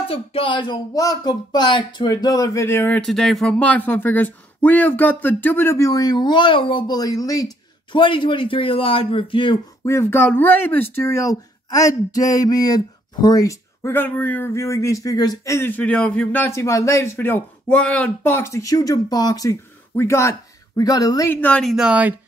What's up guys and welcome back to another video here today from My Fun Figures. We have got the WWE Royal Rumble Elite 2023 line review. We have got Rey Mysterio and Damian Priest. We're going to be reviewing these figures in this video. If you've not seen my latest video where I unboxed a huge unboxing, we got we got Elite 99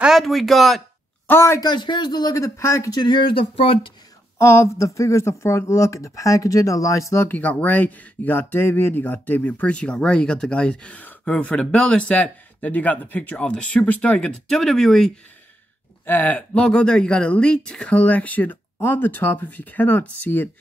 and we got Alright guys, here's the look at the packaging. Here's the front of the figures, the front look at the packaging, a nice look. You got Rey, you got Damian, you got Damian Priest, you got Rey, you got the guys who for the builder set. Then you got the picture of the superstar. You got the WWE uh, logo there. You got Elite Collection on the top. If you cannot see it,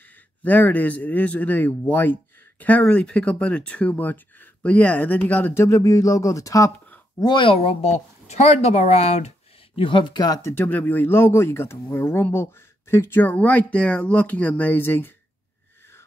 there it is. It is in a white. Can't really pick up on it too much. But yeah, and then you got a WWE logo, the top Royal Rumble. Turn them around. You have got the WWE logo. You got the Royal Rumble picture right there, looking amazing.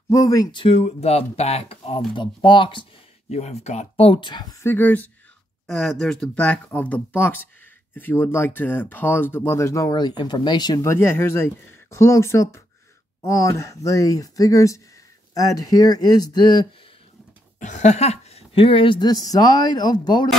Moving to the back of the box, you have got both figures. Uh, there's the back of the box. If you would like to pause, the, well, there's no really information, but yeah, here's a close-up on the figures. And here is the, here is the side of both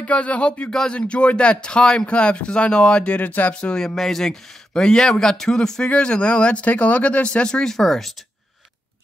Alright guys, I hope you guys enjoyed that time collapse because I know I did. It's absolutely amazing. But yeah, we got two of the figures and now let's take a look at the accessories first.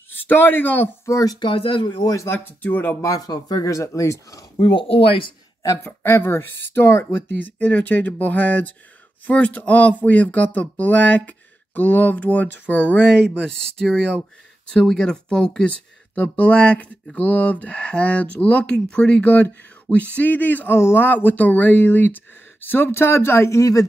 Starting off first, guys, as we always like to do it on My Figures at least, we will always and forever start with these interchangeable hands. First off, we have got the black gloved ones for Rey Mysterio. So we get a focus. The black gloved hands looking pretty good. We see these a lot with the Rey Elites. Sometimes I even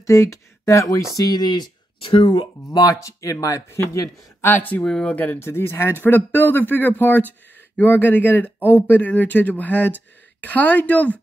think that we see these too much, in my opinion. Actually, we will get into these hands. For the builder figure parts, you are going to get an open interchangeable hands. Kind of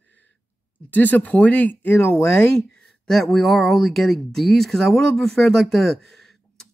disappointing in a way that we are only getting these. Because I would have preferred like the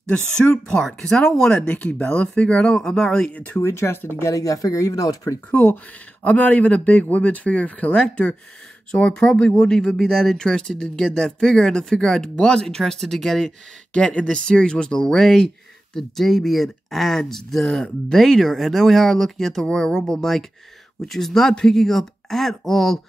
the suit part because I don't want a Nikki Bella figure. I don't. I'm not really too interested in getting that figure, even though it's pretty cool. I'm not even a big women's figure collector, so I probably wouldn't even be that interested in getting that figure. And the figure I was interested to get it get in this series was the Rey, the Damian, and the Vader. And now we are looking at the Royal Rumble mic, which is not picking up at all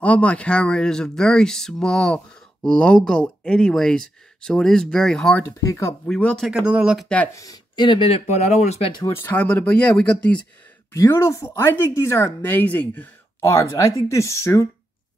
on my camera. It is a very small logo, anyways. So it is very hard to pick up. We will take another look at that in a minute, but I don't want to spend too much time on it. But yeah, we got these beautiful, I think these are amazing arms. I think this suit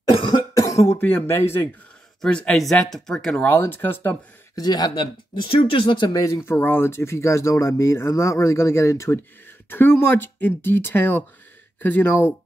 would be amazing for a Seth the freaking Rollins custom. Because you have the, the suit just looks amazing for Rollins, if you guys know what I mean. I'm not really going to get into it too much in detail. Because, you know,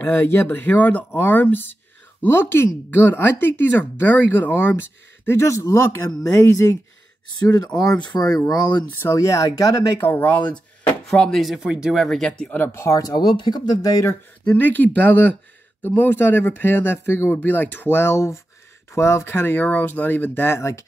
uh, yeah, but here are the arms. Looking good. I think these are very good arms. They just look amazing. Suited arms for a Rollins. So yeah, I gotta make a Rollins from these if we do ever get the other parts. I will pick up the Vader. The Nikki Bella. The most I'd ever pay on that figure would be like 12, 12 kind of euros. Not even that. Like,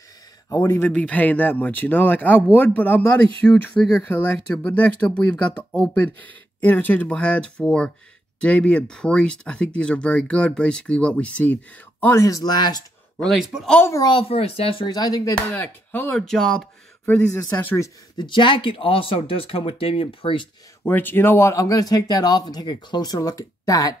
I wouldn't even be paying that much, you know? Like, I would, but I'm not a huge figure collector. But next up, we've got the open interchangeable heads for Damian Priest. I think these are very good. Basically, what we've seen on his last release. But overall, for accessories, I think they did a killer job for these accessories. The jacket also does come with Damian Priest, which, you know what, I'm going to take that off and take a closer look at that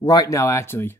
right now, actually.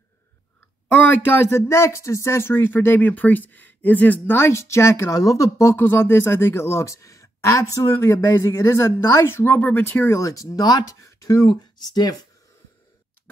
Alright, guys, the next accessory for Damian Priest is his nice jacket. I love the buckles on this. I think it looks absolutely amazing. It is a nice rubber material. It's not too stiff.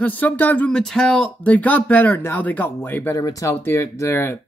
Because sometimes with Mattel, they've got better now. They got way better Mattel. Their their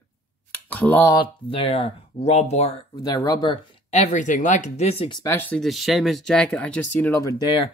cloth, their rubber, their rubber, everything like this, especially the Sheamus jacket. I just seen it over there,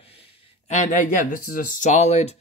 and uh, yeah, this is a solid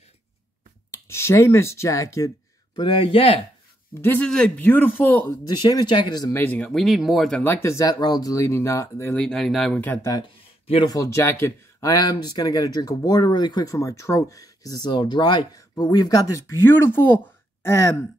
Sheamus jacket. But uh, yeah, this is a beautiful. The Sheamus jacket is amazing. We need more of them, like the Seth Rollins Elite, Elite 99. We got that beautiful jacket. I am just gonna get a drink of water really quick from my throat because it's a little dry. But we've got this beautiful um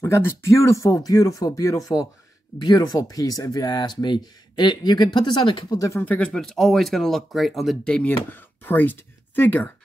we got this beautiful, beautiful, beautiful, beautiful piece, if you ask me. It, you can put this on a couple different figures, but it's always going to look great on the Damian Priest figure.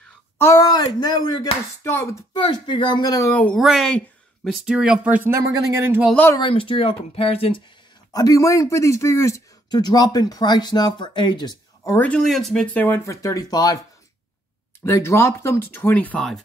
Alright, now we're going to start with the first figure. I'm going to go Rey Mysterio first, and then we're going to get into a lot of Rey Mysterio comparisons. I've been waiting for these figures to drop in price now for ages. Originally on Smyths, they went for 35 They dropped them to 25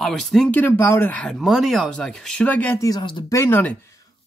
I was thinking about it, I had money, I was like, should I get these? I was debating on it.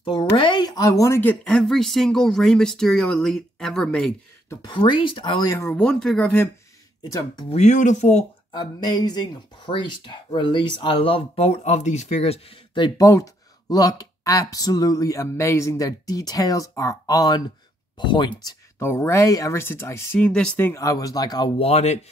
The Rey, I want to get every single Rey Mysterio Elite ever made. The Priest, I only have one figure of him. It's a beautiful, amazing Priest release. I love both of these figures. They both look absolutely amazing. Their details are on point. The Rey, ever since I seen this thing, I was like, I want it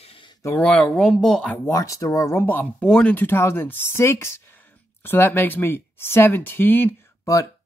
the Royal Rumble. I watched the Royal Rumble. I'm born in 2006, so that makes me 17. But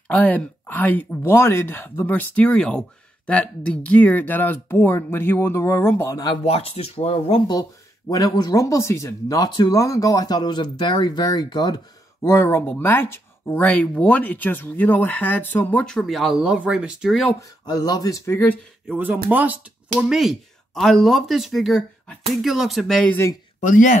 I am I wanted the Mysterio that the year that I was born when he won the Royal Rumble, and I watched this Royal Rumble when it was Rumble season not too long ago. I thought it was a very very good Royal Rumble match. Rey won. It just, you know, had so much for me. I love Rey Mysterio. I love his figures. It was a must for me. I love this figure. I think it looks amazing. But yeah,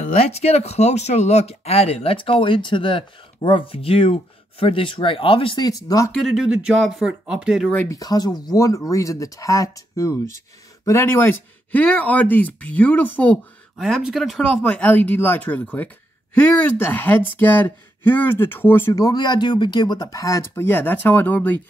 let's get a closer look at it. Let's go into the review for this Rey. Obviously, it's not going to do the job for an updated Rey because of one reason, the tattoos. But anyways, here are these beautiful... I am just going to turn off my LED lights really quick. Here is the head scan. Here's the torso. Normally, I do begin with the pants. But yeah, that's how I normally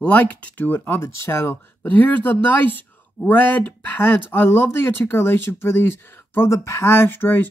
like to do it on the channel. But here's the nice red pants. I love the articulation for these from the past race.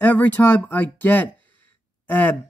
Every time I get um,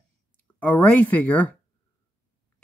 a Rey figure,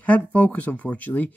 can't focus unfortunately.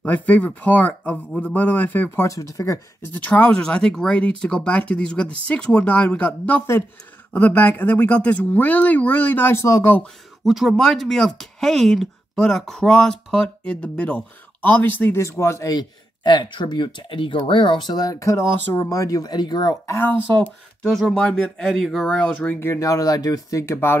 My favorite part of one of my favorite parts of the figure is the trousers. I think Rey needs to go back to these. We got the 619, we got nothing on the back, and then we got this really, really nice logo, which reminds me of Kane, but a cross put in the middle. Obviously, this was a a tribute to Eddie Guerrero, so that could also remind you of Eddie Guerrero. Also, does remind me of Eddie Guerrero's ring gear now that I do think about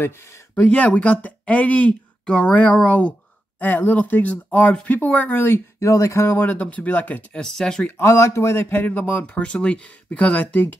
it. But yeah, we got the Eddie Guerrero uh, little things in the arms. People weren't really, you know, they kind of wanted them to be like an accessory. I like the way they painted them on personally because I think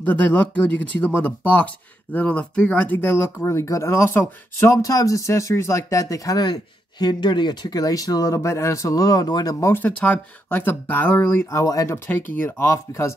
that they look good. You can see them on the box. And then on the figure, I think they look really good. And also, sometimes accessories like that, they kind of hinder the articulation a little bit and it's a little annoying and most of the time like the Balor Elite I will end up taking it off because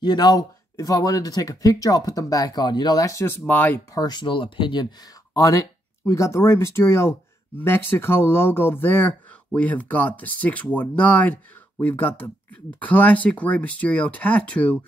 you know if I wanted to take a picture I'll put them back on you know that's just my personal opinion on it we got the Rey Mysterio Mexico logo there we have got the 619 we've got the classic Rey Mysterio tattoo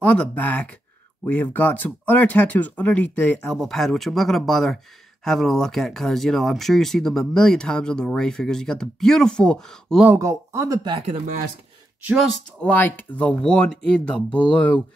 on the back we have got some other tattoos underneath the elbow pad which I'm not going to bother having a look at because, you know, I'm sure you've seen them a million times on the Rey figures. You got the beautiful logo on the back of the mask, just like the one in the blue.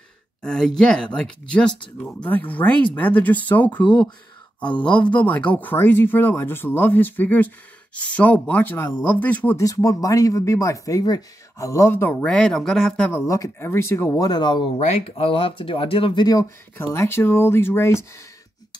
Uh, yeah, like, just, like, Rey's, man, they're just so cool. I love them. I go crazy for them. I just love his figures so much, and I love this one. This one might even be my favorite. I love the red. I'm gonna have to have a look at every single one, and I will rank. I will have to do. I did a video collection of all these Reys.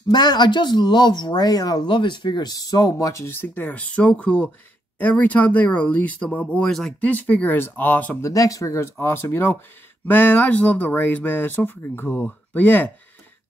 man, I just love Rey, and I love his figures so much. I just think they are so cool. Every time they release them, I'm always like, this figure is awesome. The next figure is awesome. You know, man, I just love the Reys, man. It's so freaking cool. But yeah,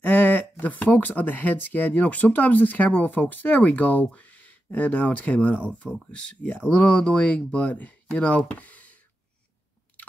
uh, the focus on the head scan, you know, sometimes this camera will focus. There we go. And now it came out of focus. Yeah, a little annoying, but, you know.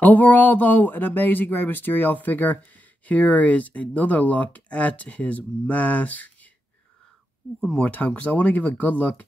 Overall, though, an amazing Rey Mysterio figure. Here is another look at his mask one more time because I want to give a good look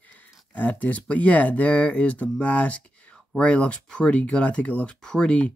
at this. But yeah, there is the mask. Rey looks pretty good. I think it looks pretty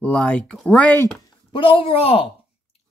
like Rey. But overall,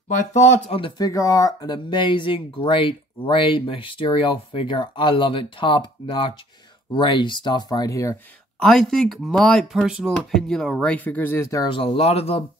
my thoughts on the figure are an amazing, great Rey Mysterio figure. I love it. Top notch Rey stuff right here. I think my personal opinion on Rey figures is there's a lot of them,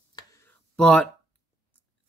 but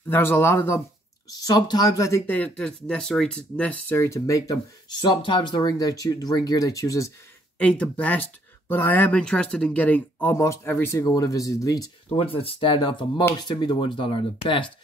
there's a lot of them Sometimes I think they it's necessary to necessary to make them. Sometimes the ring they the ring gear they chooses ain't the best. But I am interested in getting almost every single one of his elites. The ones that stand out the most to me, the ones that are the best.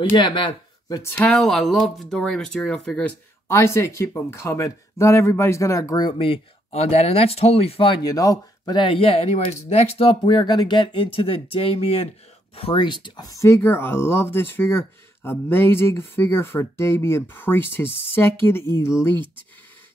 But yeah, man. Mattel, I love the Rey Mysterio figures. I say keep them coming. Not everybody's going to agree with me on that, and that's totally fine, you know. But uh, yeah, anyways, next up we are gonna get into the Damian Priest figure. I love this figure. Amazing figure for Damian Priest, his second elite.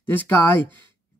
This guy,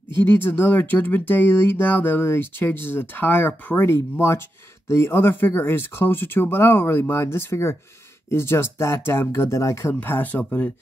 he needs another Judgment Day elite now. Now that he's changed his attire pretty much. The other figure is closer to him, but I don't really mind. This figure is just that damn good that I couldn't pass up on it.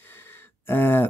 Uh,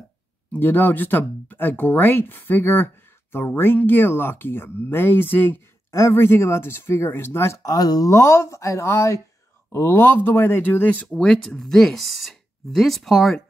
you know, just a, a great figure. The ring gear looking amazing. Everything about this figure is nice. I love and I love the way they do this with this. This part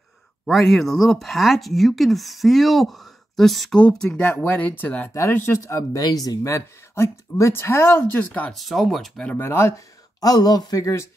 right here, the little patch, you can feel the sculpting that went into that. That is just amazing, man. Like Mattel just got so much better, man. I I love figures.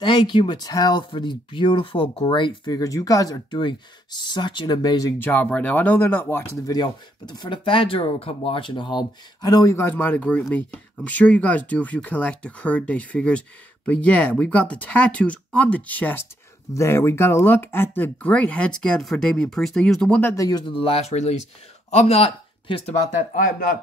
Thank you, Mattel, for these beautiful, great figures. You guys are doing such an amazing job right now. I know they're not watching the video, but for the fans who will come watching at home, I know you guys might agree with me. I'm sure you guys do if you collect the current day figures. But yeah, we've got the tattoos on the chest there. We've got to look at the great head scan for Damian Priest. They used the one that they used in the last release. I'm not pissed about that. I am not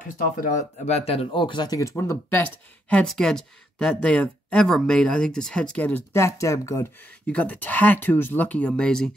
pissed off about that at all because I think it's one of the best head scans that they have ever made. I think this head scan is that damn good. You got the tattoos looking amazing.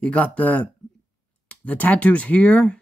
You got the the tattoos here.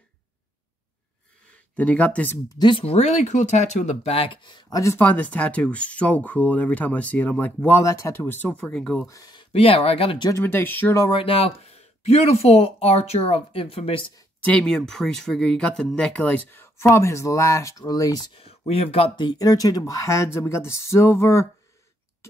Then you got this this really cool tattoo in the back. I just find this tattoo so cool, and every time I see it, I'm like, wow, that tattoo is so freaking cool. But yeah, I got a Judgment Day shirt on right now. Beautiful Archer of Infamy Damian Priest figure. You got the necklace from his last release. We have got the interchangeable hands and we got the silver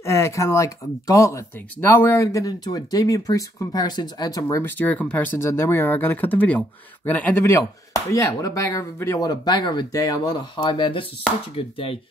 uh, kind of like gauntlet things. Now we are going to get into a Damian Priest comparisons and some Rey Mysterio comparisons, and then we are going to cut the video. We're going to end the video. But yeah, what a banger of a video. What a banger of a day. I'm on a high, man. This is such a good day.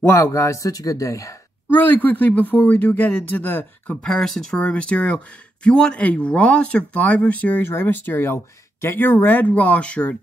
Wow, guys, such a good day. Really quickly, before we do get into the comparisons for Rey Mysterio, if you want a Raw Survivor Series Rey Mysterio, get your red Raw shirt,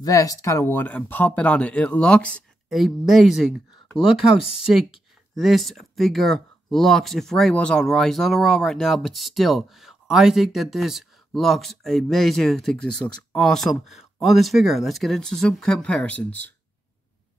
vest kind of one, and pop it on it. It looks amazing. Look how sick this figure looks. If Rey was on Raw, he's not on Raw right now, but still, I think that this looks amazing. I think this looks awesome on this figure. Let's get into some comparisons.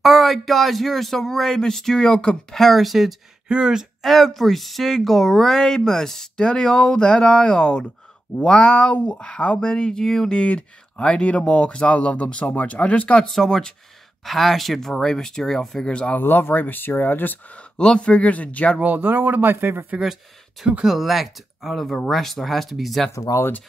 Alright guys, here are some Rey Mysterio comparisons. Here's every single Rey Mysterio that I own. Wow, how many do you need? I need them all because I love them so much. I just got so much passion for Rey Mysterio figures. I love Rey Mysterio. I just love figures in general. Another one of my favorite figures to collect out of a wrestler has to be Seth Rollins.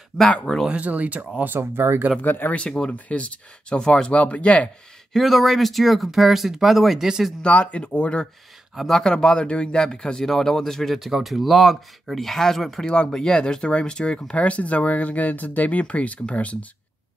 Matt Riddle, his elites are also very good. I've got every single one of his so far as well. But yeah, here are the Rey Mysterio comparisons. By the way, this is not in order. I'm not going to bother doing that because, you know, I don't want this video to go too long. It already has went pretty long. But yeah, there's the Rey Mysterio comparisons. Now we're going to get into Damian Priest comparisons.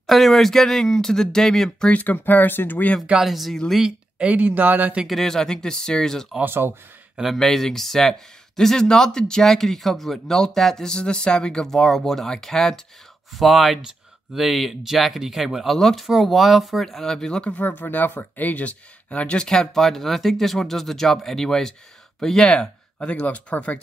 Anyways, getting to the Damian Priest comparisons, we have got his Elite 89, I think it is. I think this series is also an amazing set. This is not the jacket he comes with. Note that this is the Sammy Guevara one. I can't find the jacket he came with. I looked for a while for it, and I've been looking for it for now for ages, and I just can't find it. And I think this one does the job anyways. But yeah, I think it looks perfect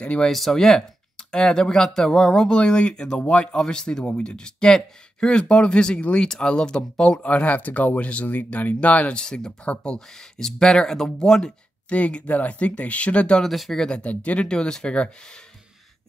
anyways. So yeah, and then we got the Royal Rumble Elite in the white, obviously the one we did just get. Here's both of his elite. I love them both. I'd have to go with his Elite 99. I just think the purple is better. And the one thing that I think they should have done in this figure that they didn't do in this figure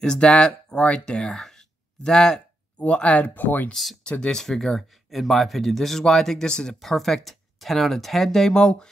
is that right there. That will add points to this figure, in my opinion. This is why I think this is a perfect 10 out of 10 demo.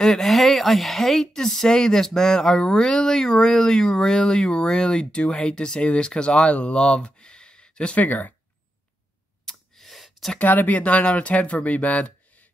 And hey, I hate to say this, man. I really, really, really, really do hate to say this because I love this figure. It's gotta be a 9 out of 10 for me, man.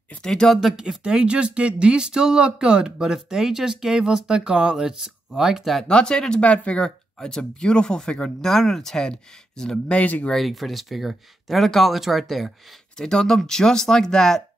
If they done the if they just get these still look good, but if they just gave us the gauntlets like that, not saying it's a bad figure, it's a beautiful figure. 9 out of 10 is an amazing rating for this figure. They're the gauntlets right there. If they done them just like that,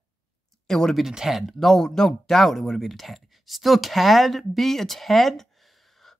it would have been a 10. No, no doubt it would have been a 10. Still can be a 10,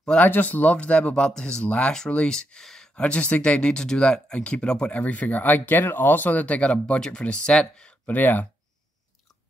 but I just loved them about his last release. I just think they need to do that and keep it up with every figure. I get it also that they got a budget for the set, but yeah.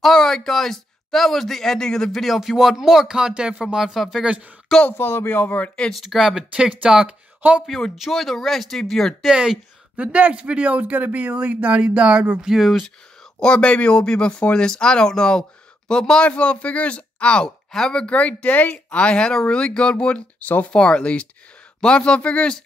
Alright guys, that was the ending of the video. If you want more content from my figures, go follow me over on Instagram and TikTok. Hope you enjoy the rest of your day. The next video is going to be Elite 99 reviews Or maybe it will be before this. I don't know. But my Flum Figures out. Have a great day. I had a really good one so far, at least. My Flum Figures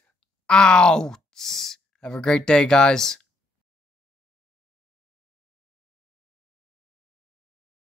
out. Have a great day, guys.